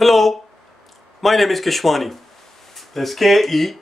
Hello, my name is Keshwani. That's K-E-S-H-W-A-N-I,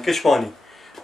Keshwani.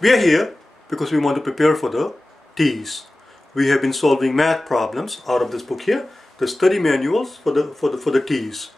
We are here because we want to prepare for the TEAS. We have been solving math problems out of this book here, the study manuals for the, for the, for the TEAS.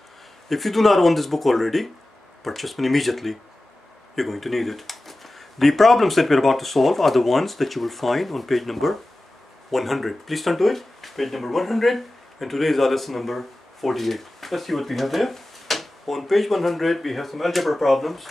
If you do not own this book already, purchase one immediately. You're going to need it. The problems that we're about to solve are the ones that you will find on page number 100. Please turn to it, page number 100, and today is our lesson number 48. Let's see what we have there. On page 100, we have some algebra problems.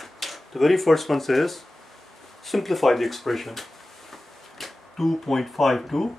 The very first one says, simplify the expression. 2.52,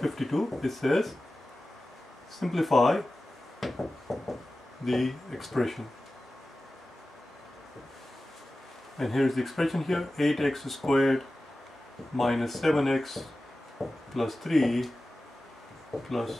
52, it says, simplify the expression. And here's the expression here, 8x squared minus 7x plus 3 plus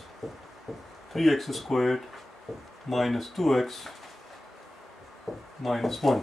3x squared minus 2x minus 1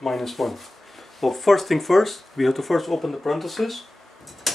minus 1 well first thing first we have to first open the parentheses.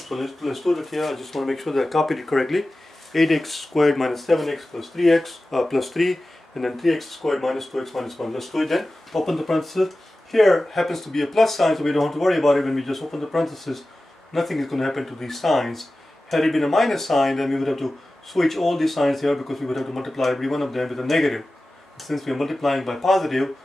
So let's, let's do that here. I just want to make sure that I copied it correctly. 8x squared minus 7x plus 3x uh, plus 3 and then 3x squared minus 2x minus 1 let's do it then. Open the parentheses. Here happens to be a plus sign so we don't have to worry about it. When we just open the parentheses nothing is going to happen to these signs had it been a minus sign, then we would have to switch all these signs here because we would have to multiply every one of them with a negative. Since we are multiplying by positive,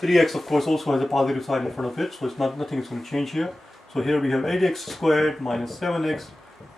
3x of course also has a positive sign in front of it, so it's not nothing is going to change here. So here we have 8x squared minus 7x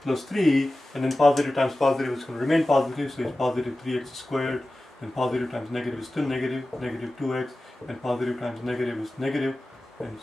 plus 3, and then positive times positive is going to remain positive, so it's positive 3x squared, and positive times negative is still negative, negative 2x, and positive times negative is negative, and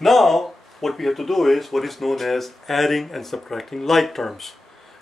now what we have to do is what is known as adding and subtracting like terms.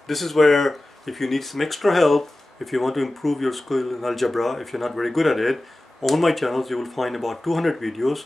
This is where if you need some extra help, if you want to improve your skill in algebra, if you're not very good at it, on my channels you will find about 200 videos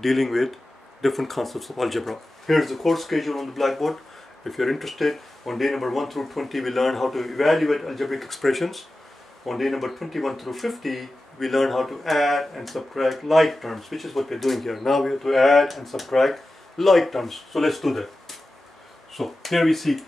dealing with different concepts of algebra. Here's the course schedule on the blackboard. If you're interested, on day number 1 through 20 we learn how to evaluate algebraic expressions. On day number 21 through 50 we learn how to add and subtract like terms, which is what we're doing here. Now we have to add and subtract like terms. So let's do that. So here we see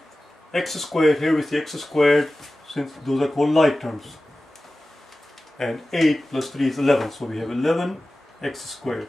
x squared, here we see x squared, since those are called like terms. And 8 plus 3 is 11, so we have 11 x squared.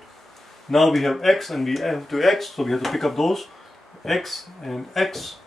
Now we have x and we have to x, so we have to pick up those. x and x,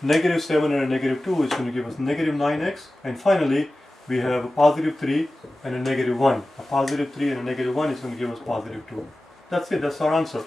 negative 7 and a negative 2 is going to give us negative 9x. And finally, we have a positive 3 and a negative 1. A positive 3 and a negative 1 is going to give us positive 2. That's it, that's our answer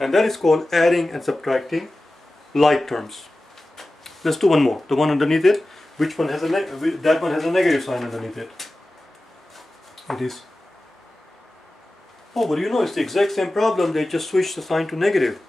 and that is called adding and subtracting like terms. Let's do one more. The one underneath it, which one has a that one has a negative sign underneath it. It is. Oh, but you know it's the exact same problem. They just switched the sign to negative.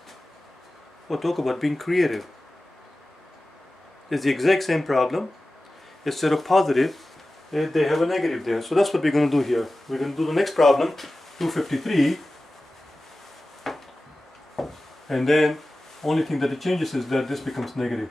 Oh, talk about being creative. It's the exact same problem. Instead of positive, eh, they have a negative there. So that's what we're going to do here. We're going to do the next problem, 253 and then only thing that it changes is that this becomes negative.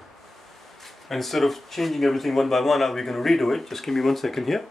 And instead of changing everything one by one, now we're going to redo it. Just give me one second here.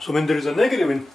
So when there is a negative in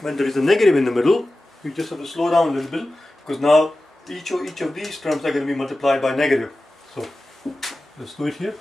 when there is a negative in the middle, you just have to slow down a little bit because now each of each of these terms are going to be multiplied by negative. So let's do it here.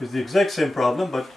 It's the exact same problem, but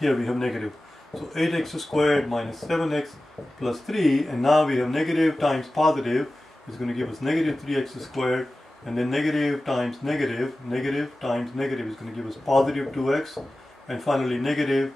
here we have negative. So 8x squared minus 7x plus 3 and now we have negative times positive is going to give us negative 3x squared and then negative times negative, negative times negative is going to give us positive 2x and finally negative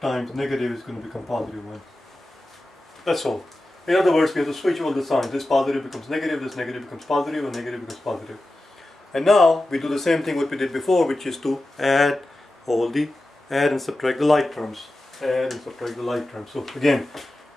times negative is going to become positive 1. That's all. In other words, we have to switch all the signs. This positive becomes negative, this negative becomes positive, and negative becomes positive. And now we do the same thing what we did before, which is to add all the add and subtract the like terms. Add and subtract the like terms. So again,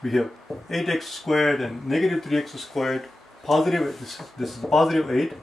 we have 8x squared and negative 3x squared, positive, this, this is positive 8,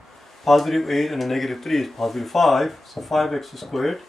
positive 8 and a negative 3 is positive 5, so 5x squared.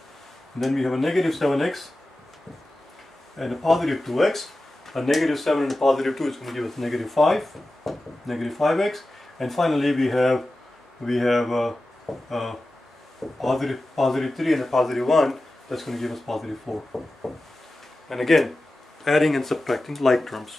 And then we have a negative 7x and a positive 2x. A negative 7 and a positive 2 is going to give us negative 5, negative 5x. And finally we have we have a, a positive, positive 3 and a positive 1 that's going to give us positive 4. And again, adding and subtracting like terms.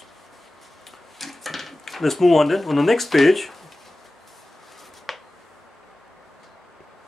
let's move on then. On the next page,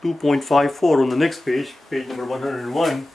2.54 on the next page, page number 101.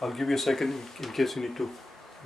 I'll give you a second in case you need to,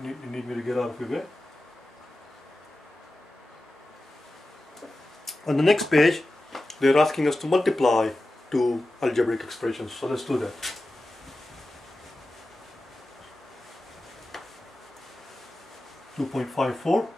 need, you need me to get out of your way. On the next page, they're asking us to multiply two algebraic expressions. So let's do that. Two point five four.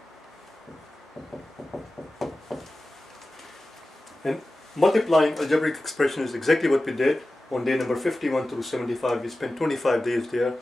And multiplying algebraic expression is exactly what we did on day number 51 through 75. We spent 25 days there.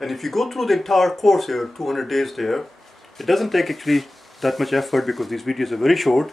And if you go through the entire course here, 200 days there, it doesn't take actually that much effort because these videos are very short.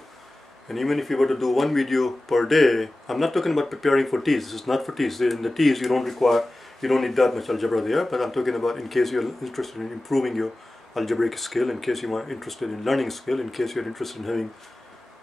And even if you were to do one video per day, I'm not talking about preparing for TEAS. This is not for TEAS. In the TEAS, you don't require, you don't need that much algebra there. But I'm talking about in case you're interested in improving your algebraic skill, in case you are interested in learning skill, in case you're interested in having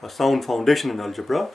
a sound foundation in algebra.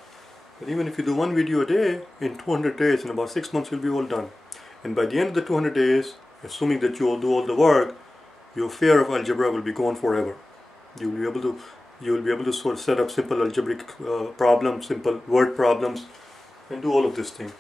But even if you do one video a day, in 200 days, in about six months, you'll be all done. And by the end of the 200 days, assuming that you will do all the work, your fear of algebra will be gone forever. You will be able to you will be able to sort of set up simple algebraic uh, problems, simple word problems, and do all of this thing.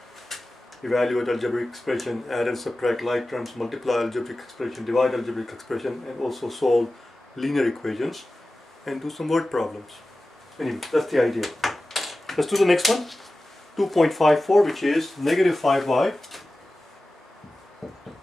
Evaluate algebraic expression, add and subtract like terms, multiply algebraic expression, divide algebraic expression, and also solve linear equations, and do some word problems. Anyway, that's the idea. Let's do the next one. 2.54 which is negative 5y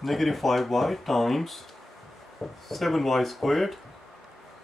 negative 5y times 7y squared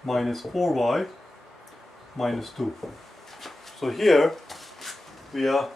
minus 4y minus 2. So here we are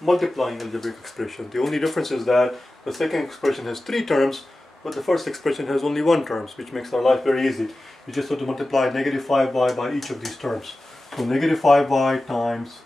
multiplying algebraic expression. The only difference is that the second expression has three terms but the first expression has only one term which makes our life very easy. You just have to multiply negative 5y by each of these terms. So negative 5y times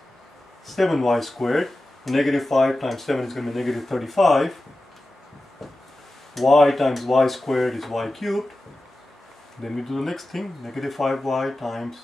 7y squared. Negative 5 times 7 is going to be negative 35. y times y squared is y cubed. Then we do the next thing. Negative 5y times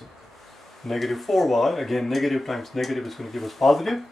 negative 4y. Again, negative times negative is going to give us positive.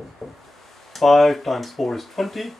5 times 4 is 20.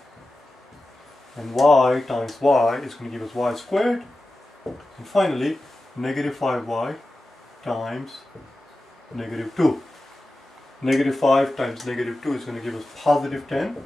And y times y is going to give us y squared. And finally, negative 5y times negative 2. Negative 5 times negative 2 is going to give us positive 10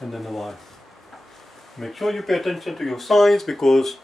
and then the y. Make sure you pay attention to your signs because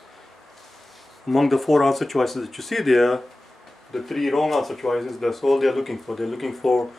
among the four answer choices that you see there, the three wrong answer choices, that's all they're looking for. They're looking for,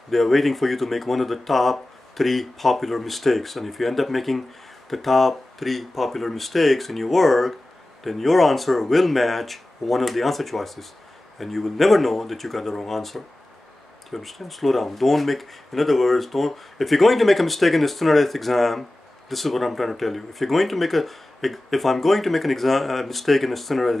they're waiting for you to make one of the top three popular mistakes. And if you end up making the top three popular mistakes in your work, then your answer will match one of the answer choices and you will never know that you got the wrong answer. Do you understand? Slow down. Don't make, in other words, don't, if you're going to make a mistake in the standardized exam, this is what I'm trying to tell you. If you're going to make a, if I'm going to make an exam, a mistake in a standardized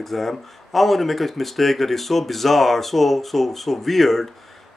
exam, I want to make a mistake that is so bizarre, so, so, so weird,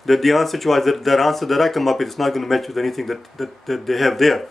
that the answer choice, that, that answer that I come up with is not going to match with anything that, that, that they have there.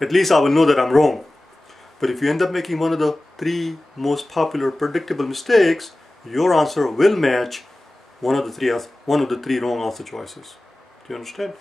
At least I will know that I'm wrong. But if you end up making one of the three most popular predictable mistakes, your answer will match one of the three one of the three wrong answer choices. Do you understand?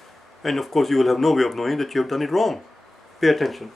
And of course you will have no way of knowing that you have done it wrong. Pay attention.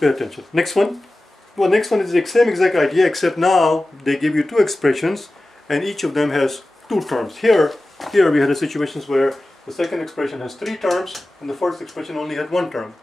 Pay attention. Next one. Well, next one is the same exact idea except now they give you two expressions and each of them has two terms. Here, here we had a situations where the second expression has three terms and the first expression only had one term.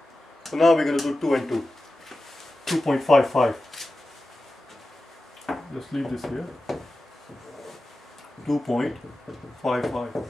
So now we're going to do 2 and 2. 2.55 just leave this here 2.55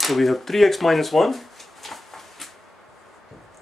so we have 3x minus 1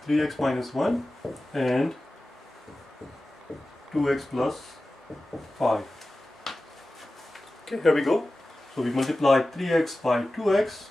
3x minus 1 and 2x plus 5 okay here we go so we multiply 3x by 2x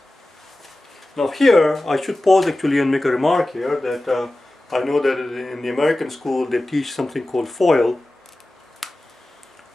now here I should pause actually and make a remark here that uh, I know that in the American school they teach something called FOIL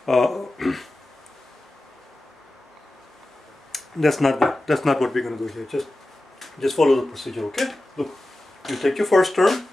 uh, that's not that's not what we're going to do here. Just just follow the procedure. Okay. Look, you take your first term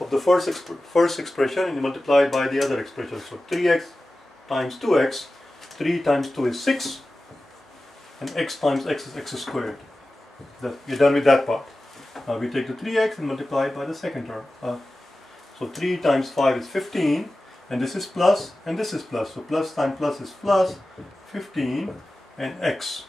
of the first exp first expression and you multiply it by the other expression. So 3x times 2x, 3 times 2 is 6, and x times x is x squared. That, you're done with that part. Now we take the 3x and multiply it by the second term. Uh, So 3 times 5 is 15 and this is plus and this is plus. So plus times plus is plus 15 and x.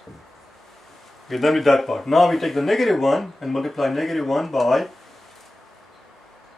You're done with that part. Now we take the negative 1 and multiply negative 1 by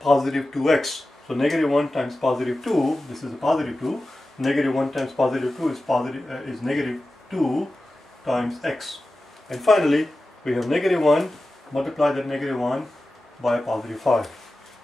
positive 2x. So negative 1 times positive 2, this is a positive 2. Negative 1 times positive 2 is positive uh, is negative 2 times x. And finally, we have negative 1, multiply that negative 1 by positive 5.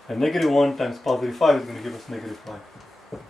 And negative 1 times positive 5 is going to give us negative 5.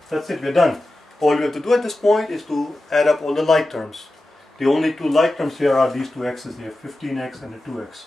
That's it, we're done. All we have to do at this point is to add up all the like terms. The only two like terms here are these two x's here, 15x and a 2x.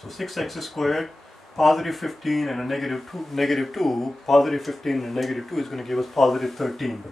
So 6x squared, positive 15 and a negative 2, negative 2, positive 15 and negative 2 is going to give us positive 13.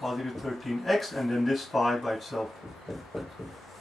Positive 13x and then this 5 by itself.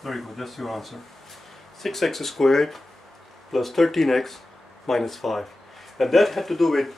Very good, that's your answer. 6x squared plus 13x minus 5. And that had to do with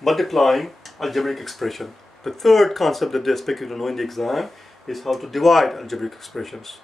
multiplying algebraic expression. The third concept that they expect you to know in the exam is how to divide algebraic expressions.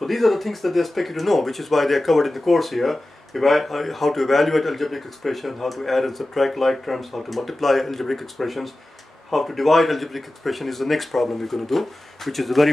So these are the things that they expect you to know, which is why they are covered in the course here. Uh, how to evaluate algebraic expressions, how to add and subtract like terms, how to multiply algebraic expressions, how to divide algebraic expression is the next problem we're going to do, which is the very,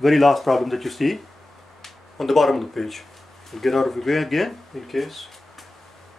very last problem that you see on the bottom of the page. We'll get out of the way again in case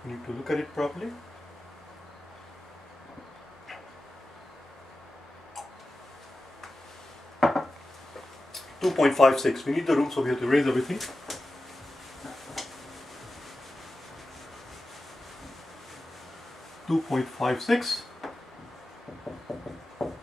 you need to look at it properly. 2.56. We need the room, so we have to raise everything. Two point five six,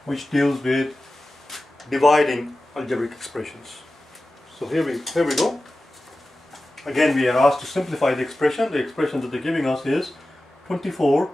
which deals with dividing algebraic expressions. So here we here we go. Again, we are asked to simplify the expression. The expression that they're giving us is 24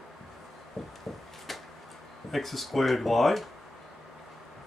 x squared y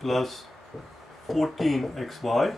plus 14xy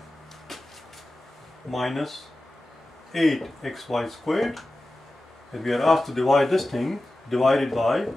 minus 8xy squared and we are asked to divide this thing divided by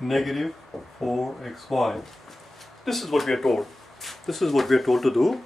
negative 4xy. This is what we are told. This is what we are told to do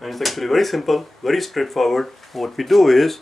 and it's actually very simple, very straightforward. What we do is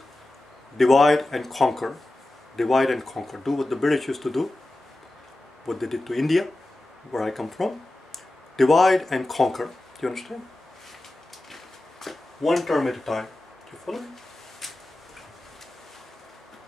divide and conquer. Divide and conquer. Do what the British used to do, what they did to India, where I come from divide and conquer. Do you understand? One term at a time. Do you follow?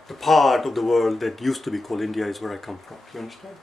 The part of the world that used to be called India is where I come from. Do you understand?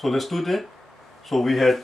So let's do that. So we had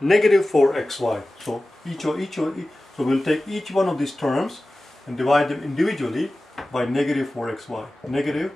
negative 4xy. So each or each or each, so we'll take each one of these terms and divide them individually by negative 4xy. Negative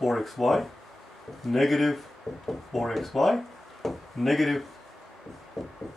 4xy, negative 4xy, negative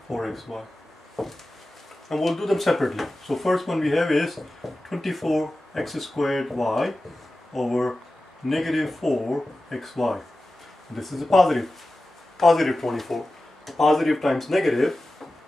4xy. And we'll do them separately. So first one we have is 24x squared y over negative 4xy. This is a positive, positive 24. Positive times negative,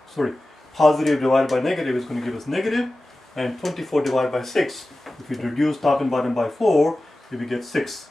sorry, positive divided by negative is going to give us negative, and 24 divided by 6. If you reduce top and bottom by 4, you will get 6.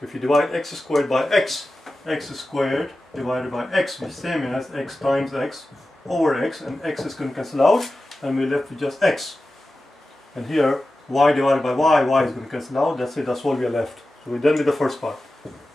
If you divide x squared by x, x squared divided by x is same as x times x over x and x is going to cancel out and we're left with just x. And here y divided by y, y is going to cancel out, that's it, that's all we are left. So we're done with the first part.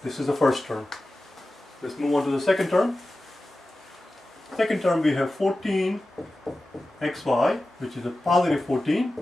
This is the first term. Let's move on to the second term. Second term we have 14xy, which is a positive 14,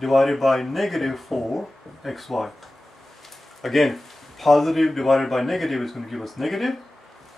divided by negative 4xy. Again, positive divided by negative is going to give us negative.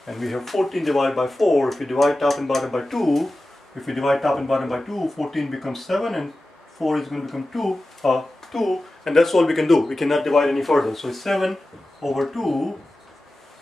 And we have 14 divided by 4. If we divide top and bottom by 2, if we divide top and bottom by 2, 14 becomes 7 and 4 is going to become 2, uh, 2 and that's all we can do. We cannot divide any further. So it's 7 over 2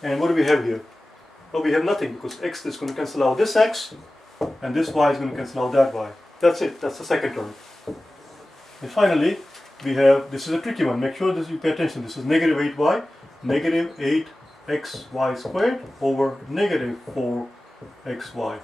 and what do we have here? Well, we have nothing because x is going to cancel out this x and this y is going to cancel out that y. That's it. That's the second term. And finally, we have, this is a tricky one, make sure that you pay attention, this is negative 8y, negative 8xy squared over negative 4xy.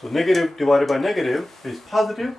So negative divided by negative is positive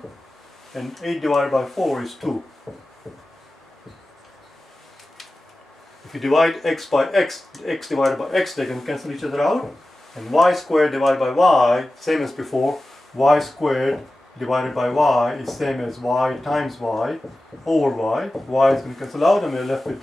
and 8 divided by 4 is 2. If you divide x by x, x divided by x, they can cancel each other out. And y squared divided by y, same as before, y squared divided by y is same as y times y over y. y is going to cancel out and we're left with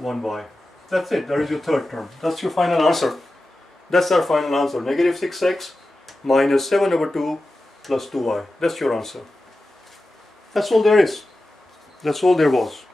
1y. That's it. That is your third term. That's your final answer. That's our final answer. Negative 6x minus 7 over 2 plus 2y. That's your answer. That's all there is. That's all there was.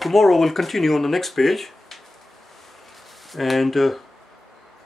Tomorrow we'll continue on the next page. And uh,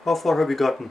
how far have we gotten?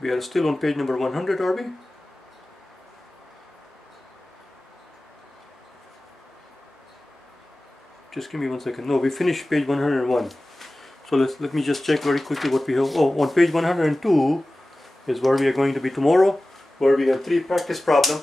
We are still on page number 100, are we? Just give me one second. No, we finished page 101. So let's let me just check very quickly what we have. Oh, on page 102 is where we are going to be tomorrow, where we have three practice problem.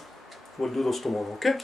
We'll do those tomorrow, okay?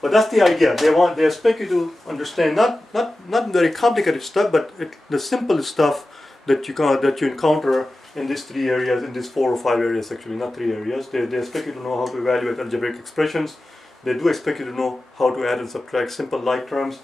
But that's the idea. They want they expect you to understand not not not very complicated stuff, but it, the simple stuff that you can, that you encounter in these three areas, in these four or five areas actually, not three areas. They, they expect you to know how to evaluate algebraic expressions. They do expect you to know how to add and subtract simple like terms.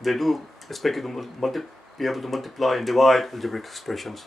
They do expect you to be able to multiply and divide algebraic expressions.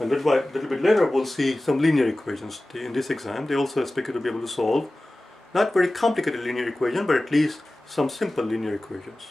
And a little, little bit later we'll see some linear equations. In this exam, they also expect you to be able to solve not very complicated linear equation, but at least some simple linear equations.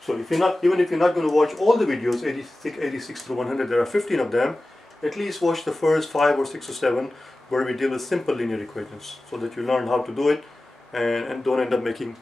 So if you're not, even if you're not going to watch all the videos, 86, 86 through 100, there are 15 of them, at least watch the first 5 or 6 or 7 where we deal with simple linear equations so that you learn how to do it and, and don't end up making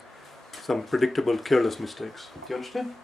some predictable careless mistakes. Do you understand?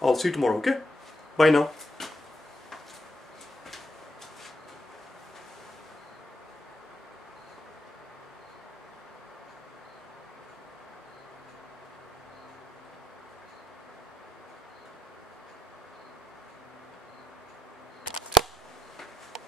I'll see you tomorrow, okay? Bye now.